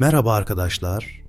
Merhaba arkadaşlar.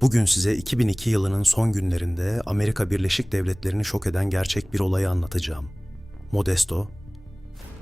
Bugün size 2002 yılının son günlerinde Amerika Birleşik Devletleri'ni şok eden gerçek bir olayı anlatacağım. Modesto,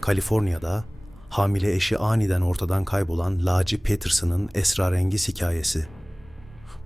Kaliforniya'da hamile eşi aniden ortadan kaybolan Laci Peterson'ın esrarengiz hikayesi.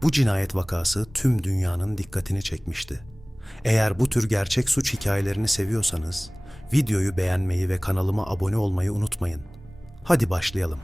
Bu cinayet vakası tüm dünyanın dikkatini çekmişti. Eğer bu tür gerçek suç hikayelerini seviyorsanız videoyu beğenmeyi ve kanalıma abone olmayı unutmayın. Hadi başlayalım.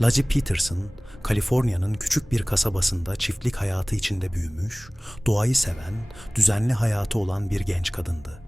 Laci Peterson, Kaliforniya'nın küçük bir kasabasında çiftlik hayatı içinde büyümüş, doğayı seven, düzenli hayatı olan bir genç kadındı.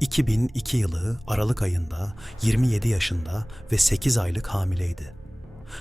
2002 yılı Aralık ayında 27 yaşında ve 8 aylık hamileydi.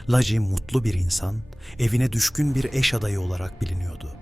Laci mutlu bir insan, evine düşkün bir eş adayı olarak biliniyordu.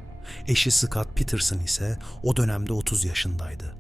Eşi Scott Peterson ise o dönemde 30 yaşındaydı.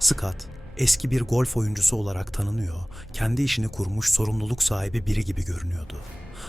Scott, eski bir golf oyuncusu olarak tanınıyor, kendi işini kurmuş sorumluluk sahibi biri gibi görünüyordu.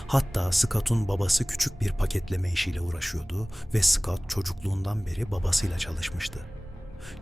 Hatta Scott'un babası küçük bir paketleme işiyle uğraşıyordu ve Scott çocukluğundan beri babasıyla çalışmıştı.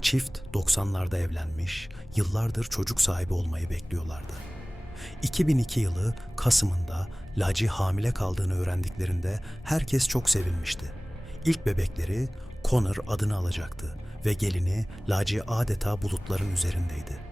Çift 90'larda evlenmiş, yıllardır çocuk sahibi olmayı bekliyorlardı. 2002 yılı Kasım'ında Laci hamile kaldığını öğrendiklerinde herkes çok sevinmişti. İlk bebekleri Connor adını alacaktı ve gelini Laci adeta bulutların üzerindeydi.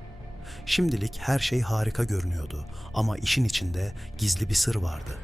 Şimdilik her şey harika görünüyordu ama işin içinde gizli bir sır vardı.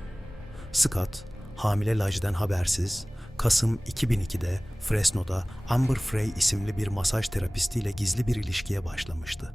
Scott, hamile Laj'den habersiz, Kasım 2002'de Fresno'da Amber Frey isimli bir masaj terapistiyle gizli bir ilişkiye başlamıştı.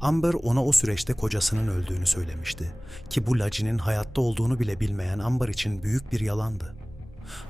Amber ona o süreçte kocasının öldüğünü söylemişti ki bu Laci'nin hayatta olduğunu bile bilmeyen Amber için büyük bir yalandı.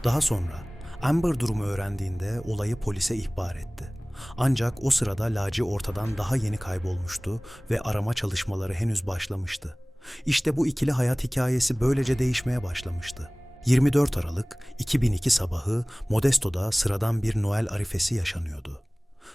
Daha sonra Amber durumu öğrendiğinde olayı polise ihbar etti. Ancak o sırada Laci ortadan daha yeni kaybolmuştu ve arama çalışmaları henüz başlamıştı. İşte bu ikili hayat hikayesi böylece değişmeye başlamıştı. 24 Aralık 2002 sabahı Modesto'da sıradan bir Noel arifesi yaşanıyordu.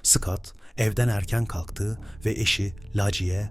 Scott evden erken kalktı ve eşi Laci'ye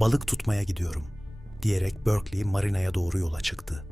balık tutmaya gidiyorum diyerek Berkeley marinaya doğru yola çıktı.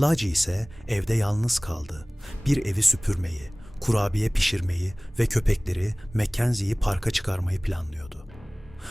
Laci ise evde yalnız kaldı. Bir evi süpürmeyi, kurabiye pişirmeyi ve köpekleri Mackenzie'yi parka çıkarmayı planlıyordu.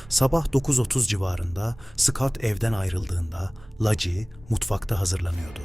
Sabah 9.30 civarında Scott evden ayrıldığında Laci mutfakta hazırlanıyordu.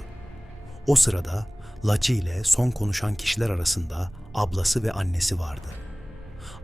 O sırada Laci ile son konuşan kişiler arasında ablası ve annesi vardı.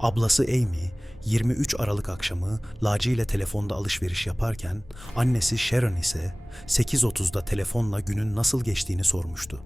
Ablası Amy 23 Aralık akşamı Laci ile telefonda alışveriş yaparken annesi Sharon ise 8.30'da telefonla günün nasıl geçtiğini sormuştu.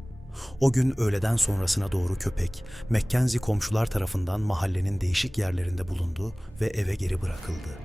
O gün öğleden sonrasına doğru köpek Mackenzie komşular tarafından mahallenin değişik yerlerinde bulundu ve eve geri bırakıldı.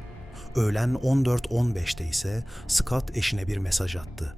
Öğlen 14.15'te ise Scott eşine bir mesaj attı.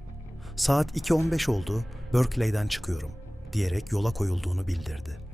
Saat 2.15 oldu, Berkeley'den çıkıyorum diyerek yola koyulduğunu bildirdi.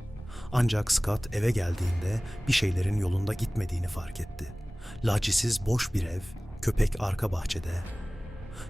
Ancak Scott eve geldiğinde bir şeylerin yolunda gitmediğini fark etti. Lacisiz boş bir ev, köpek arka bahçede.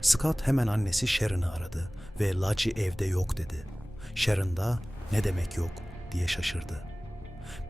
Scott hemen annesi Sharon'ı aradı ve Laci evde yok dedi. Sharon da ne demek yok diye şaşırdı.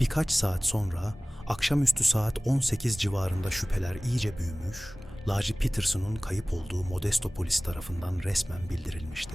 Birkaç saat sonra akşamüstü saat 18 civarında şüpheler iyice büyümüş, Laci Peterson'un kayıp olduğu Modesto polis tarafından resmen bildirilmişti.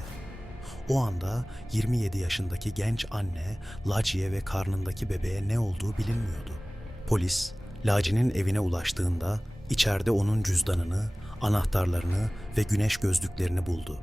O anda 27 yaşındaki genç anne Laci'ye ve karnındaki bebeğe ne olduğu bilinmiyordu. Polis, Laci'nin evine ulaştığında içeride onun cüzdanını, anahtarlarını ve güneş gözlüklerini buldu.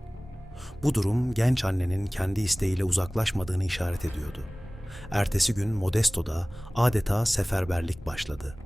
Bu durum genç annenin kendi isteğiyle uzaklaşmadığını işaret ediyordu. Ertesi gün Modesto'da adeta seferberlik başladı.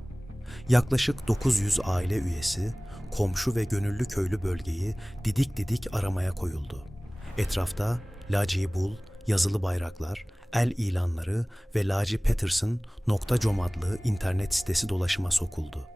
Yaklaşık 900 aile üyesi, komşu ve gönüllü köylü bölgeyi didik didik aramaya koyuldu. Etrafta Laci'yi bul, yazılı bayraklar, el ilanları ve lacipeterson.com adlı internet sitesi dolaşıma sokuldu.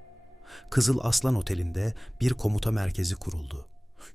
Kızıl Aslan Oteli'nde bir komuta merkezi kuruldu.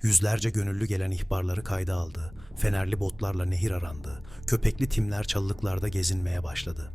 Yüzlerce gönüllü gelen ihbarları kayda aldı. Fenerli botlarla nehir arandı. Köpekli timler çalılıklarda gezinmeye başladı.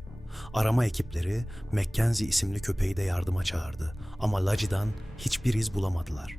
Arama ekipleri Mackenzie isimli köpeği de yardıma çağırdı ama Laci'dan hiçbir iz bulamadılar.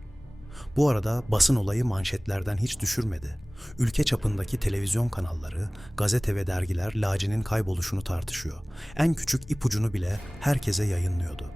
Bu arada basın olayı manşetlerden hiç düşürmedi. Ülke çapındaki televizyon kanalları, gazete ve dergiler Laci'nin kayboluşunu tartışıyor. En küçük ipucunu bile herkese yayınlıyordu.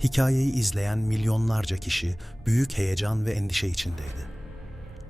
Hikayeyi izleyen milyonlarca kişi büyük heyecan ve endişe içindeydi.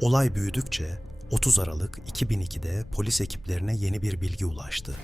Olay büyüdükçe 30 Aralık 2002'de polis ekiplerine yeni bir bilgi ulaştı.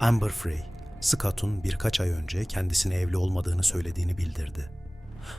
Amber Frey, Scott'un birkaç ay önce kendisine evli olmadığını söylediğini bildirdi.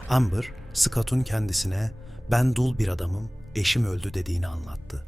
Amber, Scott'un kendisine ben dul bir adamım, eşim öldü dediğini anlattı.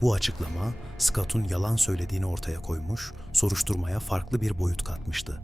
Bu açıklama Scott'un yalan söylediğini ortaya koymuş, soruşturmaya farklı bir boyut katmıştı.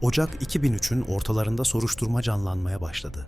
Ocak 2003'ün ortalarında soruşturma canlanmaya başladı.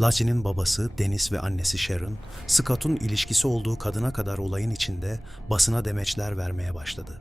Laci'nin babası Dennis ve annesi Sharon, Scott'un ilişkisi olduğu kadına kadar olayın içinde basına demeçler vermeye başladı.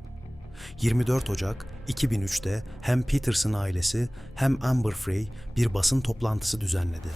24 Ocak 2003'te hem Peterson ailesi hem Amber Frey bir basın toplantısı düzenledi.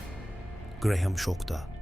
Graham şokta.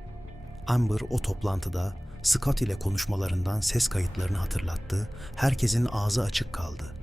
Amber o toplantıda Scott ile konuşmalarından ses kayıtlarını hatırlattı, herkesin ağzı açık kaldı.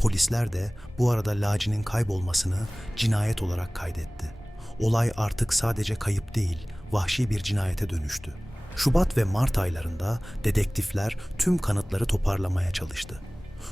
Polisler de bu arada Laci'nin kaybolmasını cinayet olarak kaydetti. Olay artık sadece kayıp değil, vahşi bir cinayete dönüştü. Şubat ve Mart aylarında dedektifler tüm kanıtları toparlamaya çalıştı.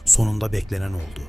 Sonunda beklenen oldu.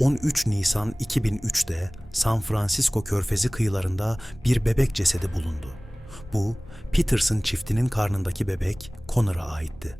13 Nisan 2003'te San Francisco körfezi kıyılarında bir bebek cesedi bulundu. Bu, Peterson çiftinin karnındaki bebek Connor'a aitti.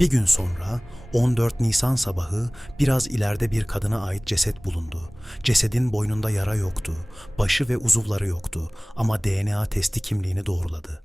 Bir gün sonra 14 Nisan sabahı biraz ileride bir kadına ait ceset bulundu. Cesedin boynunda yara yoktu, başı ve uzuvları yoktu ama DNA testi kimliğini doğruladı.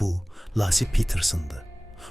Bu Lassie Peterson'dı.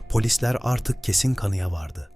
Polisler artık kesin kanıya vardı.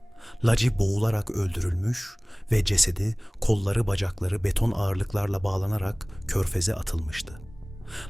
Laci boğularak öldürülmüş ve cesedi kolları bacakları beton ağırlıklarla bağlanarak körfeze atılmıştı.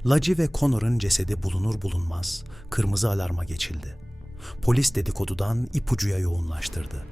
Laci ve Connor'ın cesedi bulunur bulunmaz kırmızı alarma geçildi. Polis dedikodudan ipucuya yoğunlaştırdı.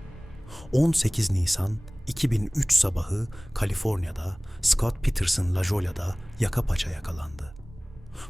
18 Nisan 2003 sabahı Kaliforniya'da Scott Peterson La Jolia'da yaka paça yakalandı.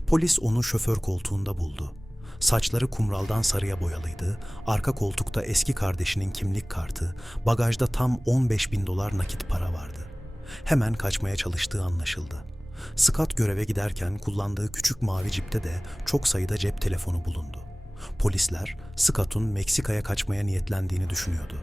Polis onu şoför koltuğunda buldu. Saçları kumraldan sarıya boyalıydı, arka koltukta eski kardeşinin kimlik kartı, bagajda tam 15 bin dolar nakit para vardı. Hemen kaçmaya çalıştığı anlaşıldı. Scott göreve giderken kullandığı küçük mavi cipte de çok sayıda cep telefonu bulundu. Polisler Scott'un Meksika'ya kaçmaya niyetlendiğini düşünüyordu.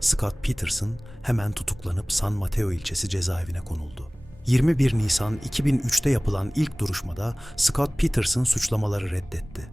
Scott Peterson hemen tutuklanıp San Mateo ilçesi cezaevine konuldu. 21 Nisan 2003'te yapılan ilk duruşmada Scott Peterson suçlamaları reddetti.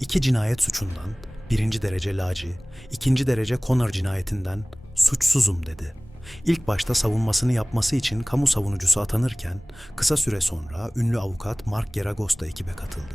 İki cinayet suçundan, birinci derece Laci, ikinci derece Connor cinayetinden suçsuzum dedi. İlk başta savunmasını yapması için kamu savunucusu atanırken kısa süre sonra ünlü avukat Mark Geragos da ekibe katıldı.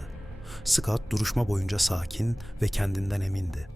Scott duruşma boyunca sakin ve kendinden emindi.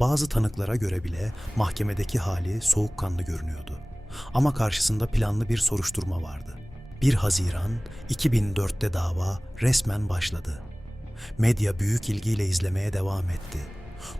Bazı tanıklara göre bile mahkemedeki hali soğukkanlı görünüyordu. Ama karşısında planlı bir soruşturma vardı. 1 Haziran 2004'te dava resmen başladı. Medya büyük ilgiyle izlemeye devam etti.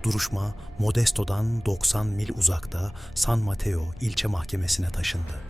Duruşma Modesto'dan 90 mil uzakta San Mateo ilçe mahkemesine taşındı.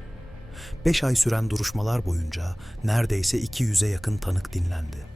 5 ay süren duruşmalar boyunca neredeyse 200'e yakın tanık dinlendi.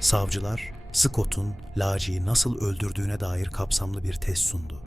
Savcılar Scott'un Laci'yi nasıl öldürdüğüne dair kapsamlı bir test sundu.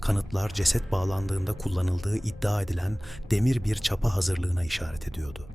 Kanıtlar ceset bağlandığında kullanıldığı iddia edilen demir bir çapa hazırlığına işaret ediyordu.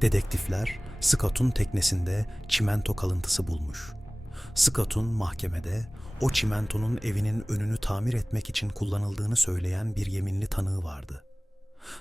Dedektifler Scott'un teknesinde çimento kalıntısı bulmuş. Scott'un mahkemede o çimentonun evinin önünü tamir etmek için kullanıldığını söyleyen bir yeminli tanığı vardı.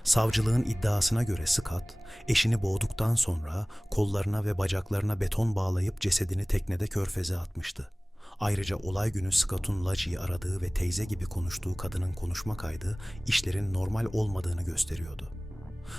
Savcılığın iddiasına göre Scott, eşini boğduktan sonra kollarına ve bacaklarına beton bağlayıp cesedini teknede körfeze atmıştı. Ayrıca olay günü Scott'un Laci'yi aradığı ve teyze gibi konuştuğu kadının konuşma kaydı işlerin normal olmadığını gösteriyordu.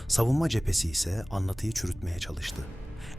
Savunma cephesi ise anlatıyı çürütmeye çalıştı.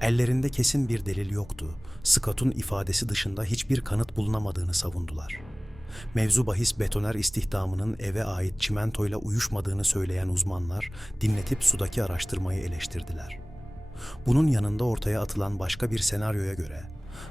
Ellerinde kesin bir delil yoktu. Scott'un ifadesi dışında hiçbir kanıt bulunamadığını savundular. Mevzu bahis betoner istihdamının eve ait çimentoyla uyuşmadığını söyleyen uzmanlar dinletip sudaki araştırmayı eleştirdiler. Bunun yanında ortaya atılan başka bir senaryoya göre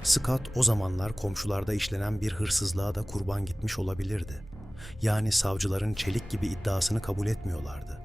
Scott o zamanlar komşularda işlenen bir hırsızlığa da kurban gitmiş olabilirdi. Yani savcıların çelik gibi iddiasını kabul etmiyorlardı.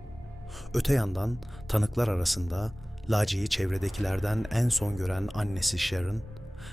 Öte yandan tanıklar arasında Laci'yi çevredekilerden en son gören annesi Sharon,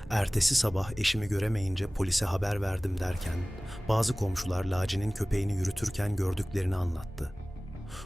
ertesi sabah eşimi göremeyince polise haber verdim derken bazı komşular Laci'nin köpeğini yürütürken gördüklerini anlattı.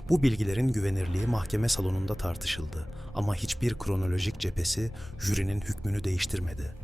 Bu bilgilerin güvenirliği mahkeme salonunda tartışıldı ama hiçbir kronolojik cephesi jürinin hükmünü değiştirmedi.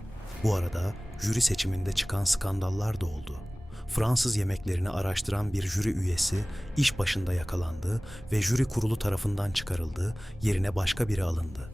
Bu arada jüri seçiminde çıkan skandallar da oldu. Fransız yemeklerini araştıran bir jüri üyesi iş başında yakalandı ve jüri kurulu tarafından çıkarıldı, yerine başka biri alındı.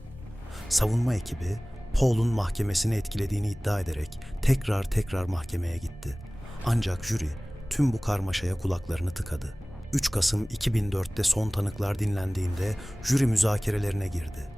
Savunma ekibi Paul'un mahkemesini etkilediğini iddia ederek tekrar tekrar mahkemeye gitti. Ancak jüri tüm bu karmaşaya kulaklarını tıkadı. 3 Kasım 2004'te son tanıklar dinlendiğinde jüri müzakerelerine girdi.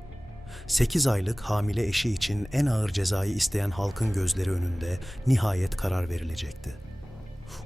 8 aylık hamile eşi için en ağır cezayı isteyen halkın gözleri önünde nihayet karar verilecekti.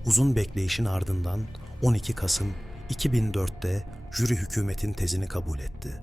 Uzun bekleyişin ardından 12 Kasım 2004'te jüri hükümetin tezini kabul etti.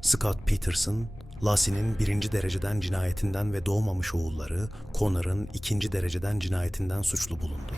Scott Peterson, Lassie'nin birinci dereceden cinayetinden ve doğmamış oğulları Connor'ın ikinci dereceden cinayetinden suçlu bulundu.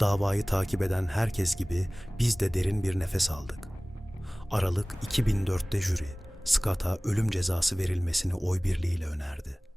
Davayı takip eden herkes gibi biz de derin bir nefes aldık. Aralık 2004'te jüri, Scott'a ölüm cezası verilmesini oy birliğiyle önerdi.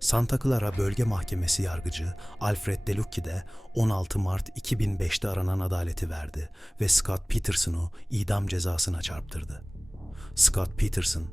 Santa Clara Bölge Mahkemesi yargıcı Alfred Delucchi de 16 Mart 2005'te aranan adaleti verdi ve Scott Peterson'u idam cezasına çarptırdı. Scott Peterson,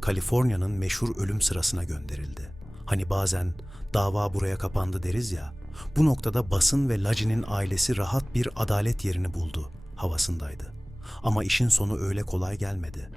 Kaliforniya'nın meşhur ölüm sırasına gönderildi. Hani bazen dava buraya kapandı deriz ya, bu noktada basın ve Laci'nin ailesi rahat bir adalet yerini buldu havasındaydı. Ama işin sonu öyle kolay gelmedi.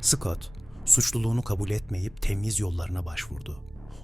Scott, suçluluğunu kabul etmeyip temyiz yollarına başvurdu.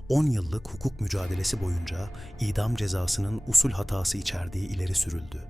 10 yıllık hukuk mücadelesi boyunca idam cezasının usul hatası içerdiği ileri sürüldü.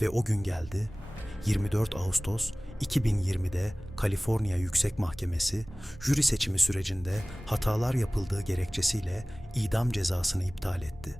Ve o gün geldi, 24 Ağustos 2020'de Kaliforniya Yüksek Mahkemesi, jüri seçimi sürecinde hatalar yapıldığı gerekçesiyle idam cezasını iptal etti.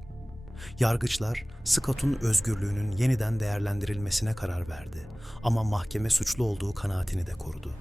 Yargıçlar Scott'un özgürlüğünün yeniden değerlendirilmesine karar verdi ama mahkeme suçlu olduğu kanaatini de korudu.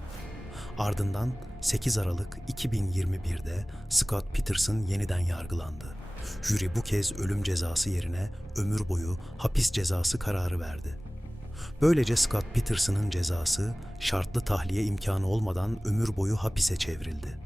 Ardından 8 Aralık 2021'de Scott Peterson yeniden yargılandı. Jüri bu kez ölüm cezası yerine ömür boyu hapis cezası kararı verdi. Böylece Scott Peterson'ın cezası şartlı tahliye imkanı olmadan ömür boyu hapise çevrildi.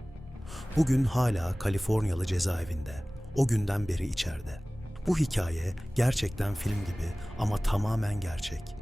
Bugün hala Kaliforniyalı cezaevinde. O günden beri içeride. Bu hikaye gerçekten film gibi ama tamamen gerçek.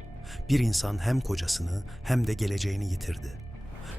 Bir insan hem kocasını hem de geleceğini yitirdi.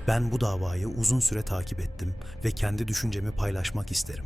Ben bu davayı uzun süre takip ettim ve kendi düşüncemi paylaşmak isterim.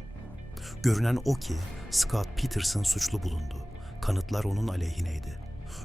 Görünen o ki Scott Peterson suçlu bulundu. Kanıtlar onun aleyhineydi.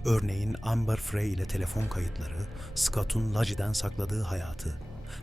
Örneğin Amber Frey ile telefon kayıtları, Scott'un Laci'den sakladığı hayatı,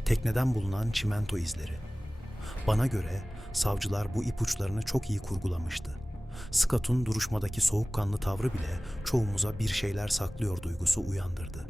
tekneden bulunan çimento izleri. Bana göre savcılar bu ipuçlarını çok iyi kurgulamıştı. Scott'un duruşmadaki soğukkanlı tavrı bile çoğumuza bir şeyler saklıyor duygusu uyandırdı.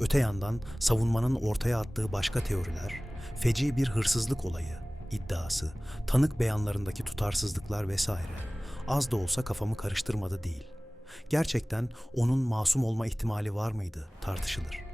Öte yandan savunmanın ortaya attığı başka teoriler, feci bir hırsızlık olayı, iddiası, tanık beyanlarındaki tutarsızlıklar vesaire az da olsa kafamı karıştırmadı değil. Gerçekten onun masum olma ihtimali var mıydı tartışılır.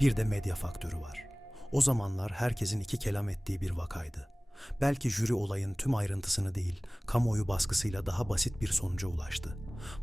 Bir de medya faktörü var. O zamanlar herkesin iki kelam ettiği bir vakaydı. Belki jüri olayın tüm ayrıntısını değil, kamuoyu baskısıyla daha basit bir sonuca ulaştı.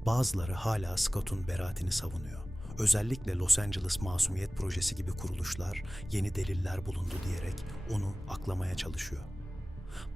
Bazıları hala Scott'un beraatini savunuyor. Özellikle Los Angeles Masumiyet Projesi gibi kuruluşlar yeni deliller bulundu diyerek onu aklamaya çalışıyor.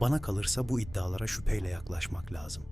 Bana kalırsa bu iddialara şüpheyle yaklaşmak lazım.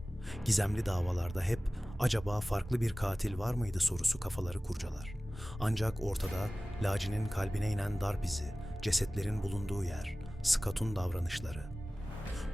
Gizemli davalarda hep acaba farklı bir katil var mıydı sorusu kafaları kurcalar. Ancak ortada Laci'nin kalbine inen darp izi, cesetlerin bulunduğu yer, Scott'un davranışları.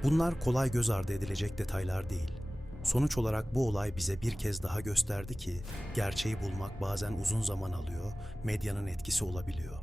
Bunlar kolay göz ardı edilecek detaylar değil. Sonuç olarak bu olay bize bir kez daha gösterdi ki gerçeği bulmak bazen uzun zaman alıyor, medyanın etkisi olabiliyor.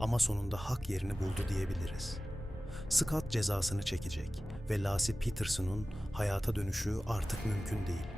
Ama sonunda hak yerini buldu diyebiliriz. Scott cezasını çekecek ve Lassie Peterson'un hayata dönüşü artık mümkün değil.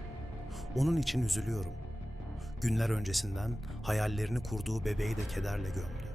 Onun için üzülüyorum. Günler öncesinden hayallerini kurduğu bebeği de kederle gömdü.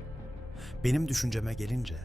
Benim düşünceme gelince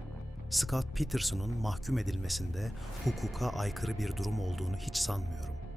Scott Peterson'un mahkum edilmesinde hukuka aykırı bir durum olduğunu hiç sanmıyorum.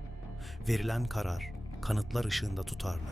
Verilen karar kanıtlar ışığında tutarlı.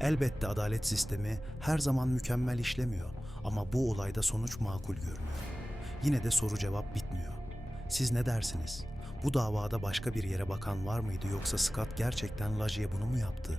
Elbette adalet sistemi her zaman mükemmel işlemiyor ama bu olayda sonuç makul görünüyor. Yine de soru cevap bitmiyor. Siz ne dersiniz? Bu davada başka bir yere bakan var mıydı yoksa Scott gerçekten Laji'ye bunu mu yaptı?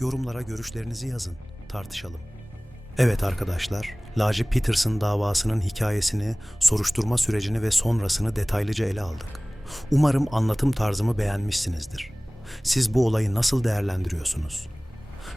Yorumlara görüşlerinizi yazın, tartışalım. Evet arkadaşlar, Laci Peterson davasının hikayesini, soruşturma sürecini ve sonrasını detaylıca ele aldık. Umarım anlatım tarzımı beğenmişsinizdir. Siz bu olayı nasıl değerlendiriyorsunuz?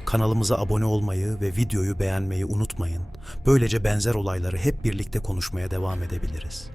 Kanalımıza abone olmayı ve videoyu beğenmeyi unutmayın. Böylece benzer olayları hep birlikte konuşmaya devam edebiliriz.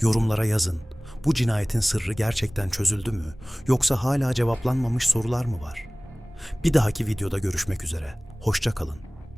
Yorumlara yazın. Bu cinayetin sırrı gerçekten çözüldü mü? Yoksa hala cevaplanmamış sorular mı var? Bir dahaki videoda görüşmek üzere. Hoşça kalın.